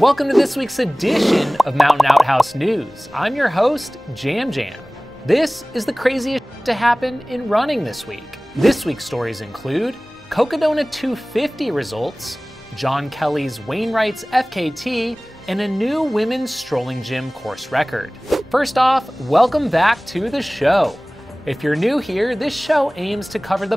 Welcome to this week's edition of Mountain Outhouse News. I'm your host, Jam Jam. This is the craziest to happen in running this week. This week's stories include Cocodona 250 results, John Kelly's Wainwright's FKT, and a new women's Strolling Jim course record. First off, welcome back to the show. If you're new here, this show aims to cover the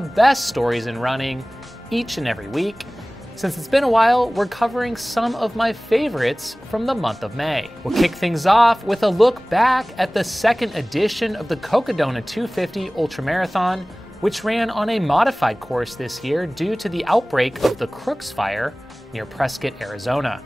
best stories in running each and every week since it's been a while, we're covering some of my favorites from the month of May. We'll kick things off with a look back at the second edition of the Cocodona 250 Ultramarathon, which ran on a modified course this year due to the outbreak of the Crooks Fire near Prescott, Arizona.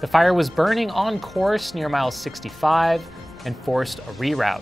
The fire was burning on course near mile 65 and forced a reroute.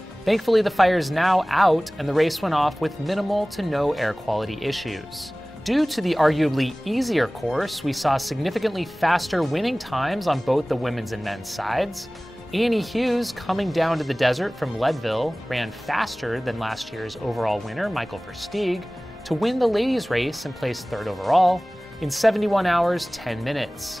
Thankfully, the fire is now out and the race went off with minimal to no air quality issues. Due to the arguably easier course, we saw significantly faster winning times on both the women's and men's sides. Annie Hughes, coming down to the desert from Leadville, ran faster than last year's overall winner, Michael Versteeg, to win the ladies' race and place third overall in 71 hours 10 minutes.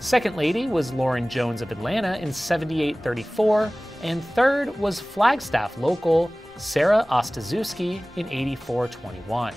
Second lady was Lauren Jones of Atlanta in 78.34, and third was Flagstaff local Sarah Ostaszewski in 84.21.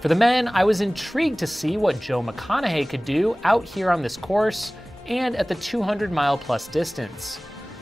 For the men, I was intrigued to see what Joe McConaughy could do out here on this course and at the 200 mile plus distance.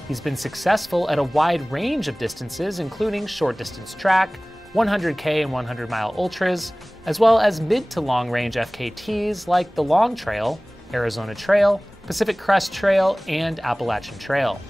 He's been successful at a wide range of distances, including short distance track, 100K and 100 mile ultras, as well as mid to long range FKTs like the Long Trail, Arizona Trail, Pacific Crest Trail, and Appalachian Trail.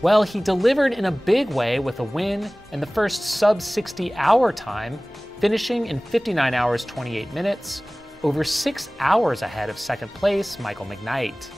Well, he delivered in a big way with a win and the first sub 60 hour time finishing in 59 hours 28 minutes, over six hours ahead of second place Michael McKnight.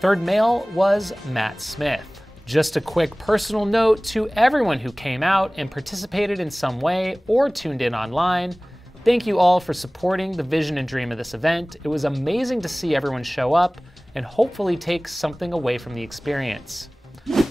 Third male was Matt Smith. Just a quick personal note to everyone who came out and participated in some way or tuned in online. Thank you all for supporting the vision and dream of this event. It was amazing to see everyone show up and hopefully take something away from the experience.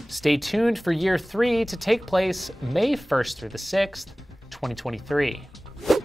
Stay tuned for year three to take place May 1st through the 6th, 2023.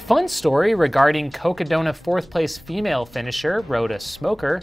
Fun story regarding Cocodona fourth place female finisher, Rhoda Smoker.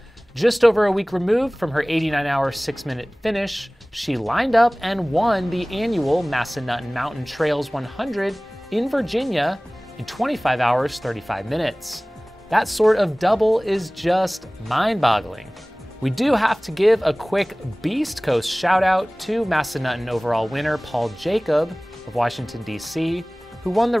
Just over a week removed from her 89 hour, six minute finish, she lined up and won the annual Massanutten Mountain Trails 100 in Virginia in 25 hours, 35 minutes. That sort of double is just mind boggling. We do have to give a quick Beast Coast shout out to Massanutten overall winner Paul Jacob of Washington, D.C., who won the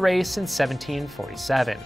race in 1747.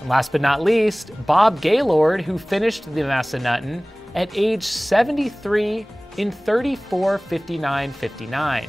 And last but not least, Bob Gaylord, who finished the Massanutten at age 73 in 34.59.59.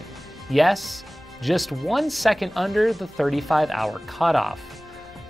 Yes, just one second under the 35 hour cutoff.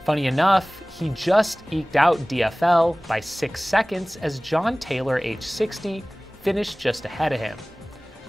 Funny enough, he just eked out DFL by six seconds as John Taylor, age 60, finished just ahead of him.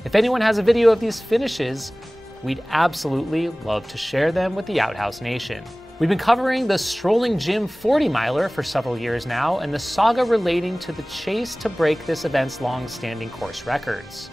If anyone has a video of these finishes, we'd absolutely love to share them with the Outhouse Nation. We've been covering the Strolling Jim 40 miler for several years now and the saga relating to the chase to break this event's long standing course records.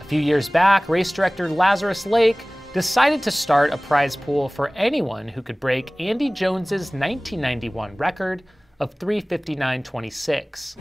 A few years back, race director Lazarus Lake decided to start a prize pool for anyone who could break Andy Jones's 1991 record of 359.26.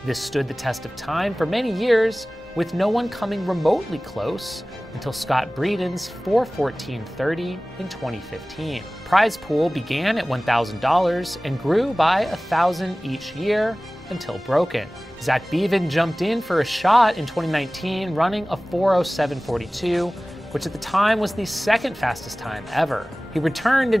This stood the test of time for many years, with no one coming remotely close until Scott Breeden's 414.30 in 2015. Prize pool began at $1,000 and grew by 1,000 each year until broken. Zach Bevan jumped in for a shot in 2019 running a 407.42 which at the time was the second fastest time ever. He returned in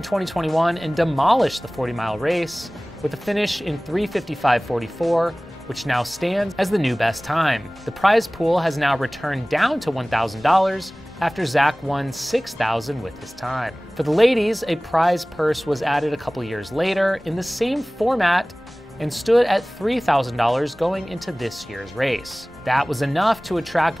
2021 and demolished the 40 mile race with a finish in 355.44 which now stands as the new best time. The prize pool has now returned down to $1,000 after Zach won $6,000 with his time. For the ladies, a prize purse was added a couple years later in the same format and stood at $3,000 going into this year's race. That was enough to attract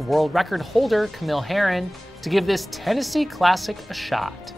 world record holder Camille Herron to give this Tennessee Classic a shot.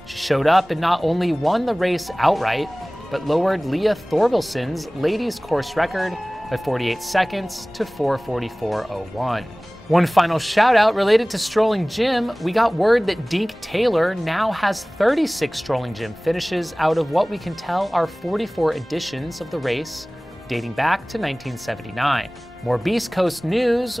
She showed up and not only won the race outright, but lowered Leah Thorvilson's ladies course record by 48 seconds to 444.01. One final shout out related to Strolling Jim, we got word that Dink Taylor now has 36 Strolling Jim finishes out of what we can tell are 44 editions of the race dating back to 1979. More Beast Coast news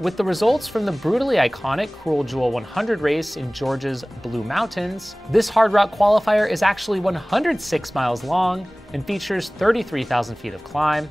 with the results from the brutally iconic Cruel Jewel 100 race in Georgia's Blue Mountains. This Hardrock qualifier is actually 106 miles long and features 33,000 feet of climb.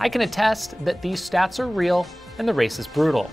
I can attest that these stats are real and the race is brutal.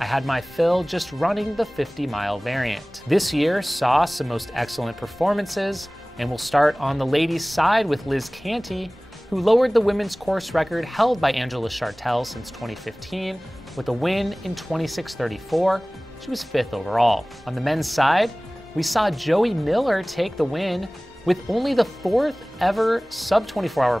I had my fill just running the 50 mile variant. This year saw some most excellent performances, and we'll start on the ladies' side with Liz Canty, who lowered the women's course record held by Angela Shartel since 2015 with a win in 26:34. She was fifth overall. On the men's side, we saw Joey Miller take the win with only the fourth ever sub 24 hour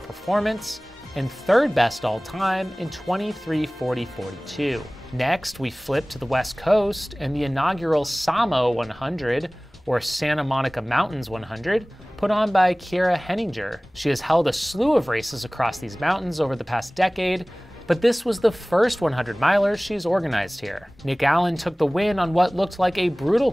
performance and third best all time in 23:40:42. Next, we flip to the West Coast and the inaugural Samo 100, or Santa Monica Mountains 100, put on by Keira Henninger. She has held a slew of races across these mountains over the past decade, but this was the first 100 miler she's organized here. Nick Allen took the win on what looked like a brutal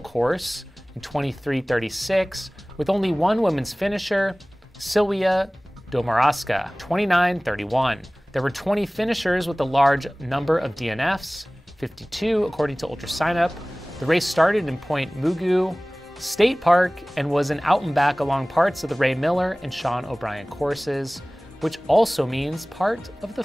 course in 23:36, with only one women's finisher, Silvia Domarasca, 29:31. There were 20 finishers with a large number of DNFs, 52 according to UltraSignup. The race started in Point Mugu State Park and was an out and back along parts of the Ray Miller and Sean O'Brien courses, which also means part of the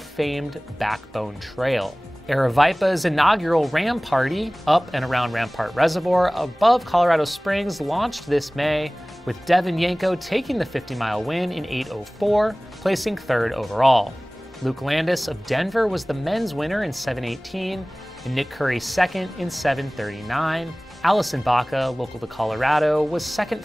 famed Backbone Trail. Aravaipa's inaugural Ram Party up and around Rampart Reservoir above Colorado Springs launched this May, with Devin Yanko taking the 50 mile win in 8.04, placing third overall. Luke Landis of Denver was the men's winner in 718, and Nick Curry second in 739. Allison Baca, local to Colorado, was second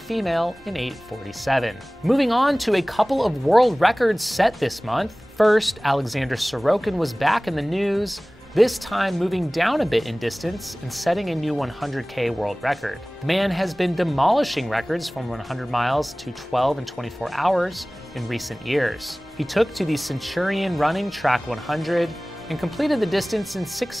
female in 847. Moving on to a couple of world records set this month. First, Alexander Sorokin was back in the news this time moving down a bit in distance and setting a new 100K world record. The man has been demolishing records from 100 miles to 12 and 24 hours in recent years. He took to the Centurion Running Track 100 and completed the distance in 6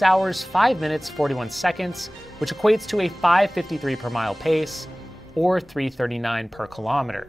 hours, 5 minutes, 41 seconds, which equates to a 553 per mile pace or 339 per kilometer.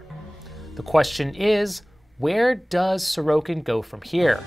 The question is, where does Sorokin go from here?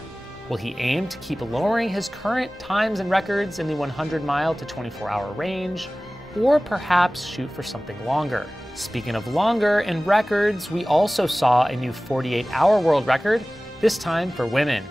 Will he aim to keep lowering his current times and records in the 100 mile to 24 hour range, or perhaps shoot for something longer? Speaking of longer and records, we also saw a new 48 hour world record, this time for women.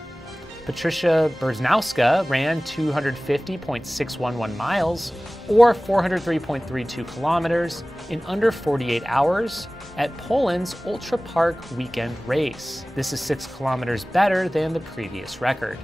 Patricia Bereznowska ran 250.611 miles, or 403.32 kilometers, in under 48 hours at Poland's Ultra Park weekend race. This is 6 kilometers better than the previous record.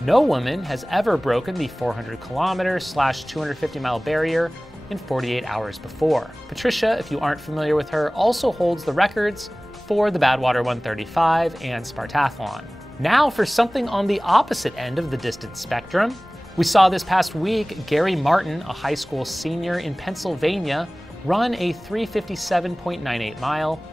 No woman has ever broken the 400 kilometer slash 250 mile barrier in 48 hours before. Patricia, if you aren't familiar with her, also holds the records for the Badwater 135 and Spartathlon. Now for something on the opposite end of the distance spectrum. We saw this past week Gary Martin, a high school senior in Pennsylvania, run a 357.98 mile.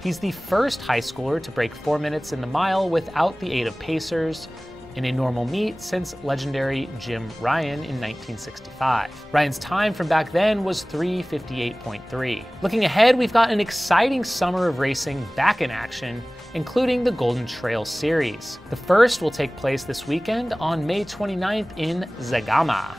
He's the first high schooler to break four minutes in the mile without the aid of pacers in a normal meet since legendary Jim Ryun in 1965. Ryun's time from back then was 358.3. Looking ahead, we've got an exciting summer of racing back in action including the Golden Trail Series. The first will take place this weekend on May 29th in Zegama.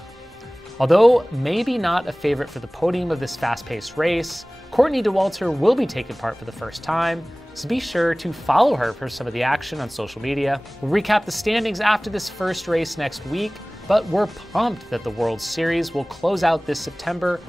Although maybe not a favorite for the podium of this fast-paced race, Courtney Dauwalter will be taking part for the first time, so be sure to follow her for some of the action on social media. We'll recap the standings after this first race next week, but we're pumped that the World Series will close out this September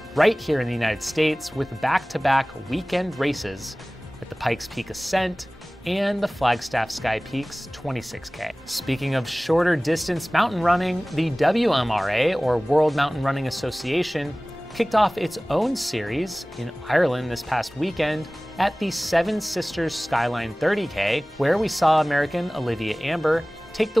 right here in the United States with back-to-back -back weekend races at the Pikes Peak Ascent and the Flagstaff Sky Peaks 26K. Speaking of shorter distance mountain running, the WMRA, or World Mountain Running Association, kicked off its own series in Ireland this past weekend at the Seven Sisters Skyline 30K, where we saw American Olivia Amber take the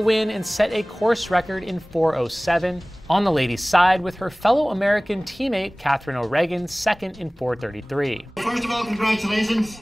win and set a course record in 407 on the ladies' side with her fellow American teammate Catherine O'Regan second in 433. First of all, congratulations.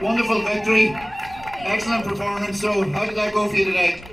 Wonderful victory. Excellent performance. So, how did that go for you today?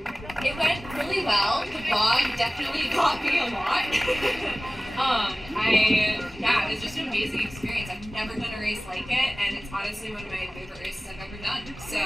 It went really well. The bog definitely got me a lot. um, I, yeah, it was just an amazing experience. I've never done a race like it, and it's honestly one of my favorite races I've ever done. So.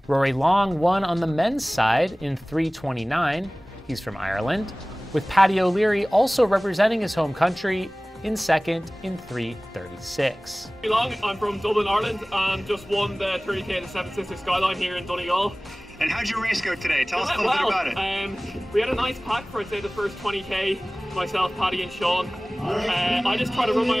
Rory Long won on the men's side in 329. He's from Ireland, with Paddy O'Leary also representing his home country in second in 336. Long, I'm from Dublin, Ireland, and just won the 30k to Seven Sisters Skyline here in Donegal. And how'd your race go today? Tell us a little went bit about it. Um, we had a nice pack for I'd say the first 20k. Myself, Paddy, and Sean. Uh, I just tried to run my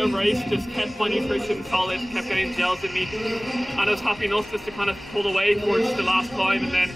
own race, just kept my nutrition solid, kept getting gels in me, and I was happy enough just to kind of pull away towards the last climb and then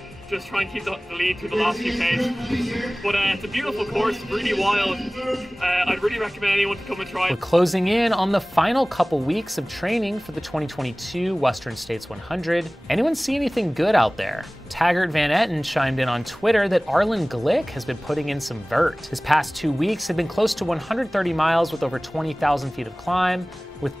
just try and keep the, the lead through the last few Ks. But uh, it's a beautiful course, really wild. Uh, I'd really recommend anyone to come and try it. We're closing in on the final couple weeks of training for the 2022 Western States 100. Anyone see anything good out there? Taggart Van Etten chimed in on Twitter that Arlen Glick has been putting in some vert. His past two weeks have been close to 130 miles with over 20,000 feet of climb, with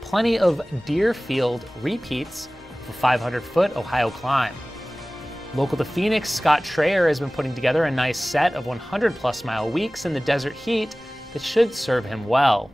plenty of Deerfield repeats of a 500 foot Ohio climb. Local to Phoenix, Scott Traer has been putting together a nice set of 100 plus mile weeks in the desert heat that should serve him well,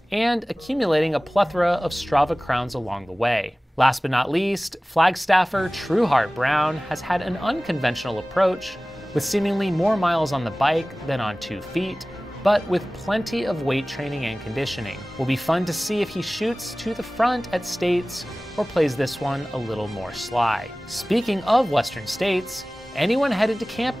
and accumulating a plethora of Strava crowns along the way. Last but not least, Flagstaffer Trueheart Brown has had an unconventional approach with seemingly more miles on the bike than on two feet, but with plenty of weight training and conditioning. Will be fun to see if he shoots to the front at states or plays this one a little more sly. Speaking of Western states, anyone headed to camp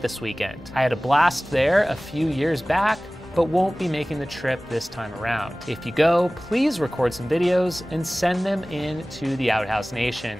this weekend? I had a blast there a few years back, but won't be making the trip this time around. If you go, please record some videos and send them in to the Outhouse Nation.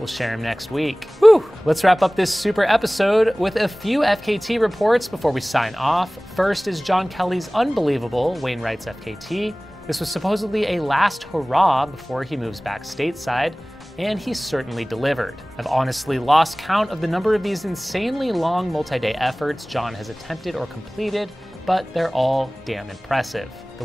We'll share them next week. Whew! Let's wrap up this super episode with a few FKT reports before we sign off. First is John Kelly's unbelievable Wainwright's FKT. This was supposedly a last hurrah before he moves back stateside, and he certainly delivered. I've honestly lost count of the number of these insanely long multi day efforts John has attempted or completed, but they're all damn impressive. The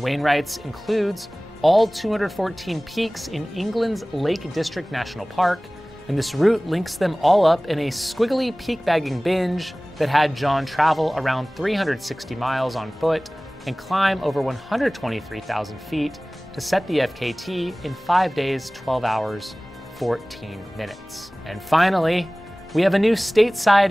Wainwrights includes all 214 peaks in England's Lake District National Park, and this route links them all up in a squiggly peak bagging binge that had John travel around 360 miles on foot and climb over 123,000 feet to set the FKT in 5 days, 12 hours, 14 minutes. And finally, we have a new stateside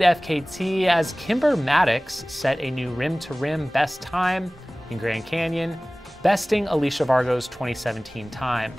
FKT as Kimber Maddox set a new rim to rim best time in Grand Canyon, besting Alicia Vargo's 2017 time.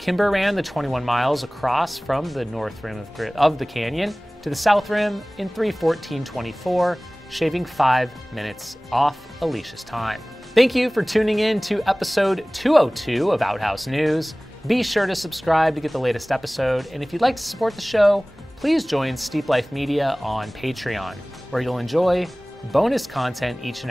Kimber ran the 21 miles across from the north rim of, of the canyon to the south rim in 3:14:24, shaving five minutes off Alicia's time. Thank you for tuning in to episode 202 of Outhouse News. Be sure to subscribe to get the latest episode, and if you'd like to support the show, please join Steep Life Media on Patreon, where you'll enjoy bonus content each and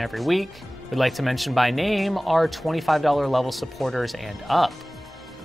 every week. We'd like to mention by name our $25 level supporters and up.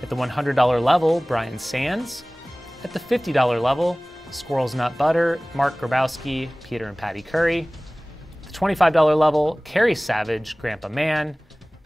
At the $100 level, Brian Sands. At the $50 level, Squirrels Nut Butter, Mark Grabowski, Peter and Patty Curry. At the $25 level, Carrie Savage, Grandpa Man,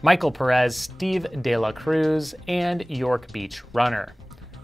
Michael Perez, Steve De La Cruz, and York Beach Runner.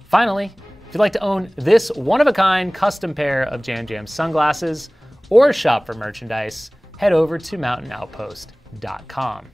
Finally, if you'd like to own this one of a kind custom pair of Jam Jam sunglasses or shop for merchandise, head over to mountainoutpost.com.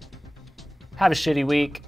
Have a shitty week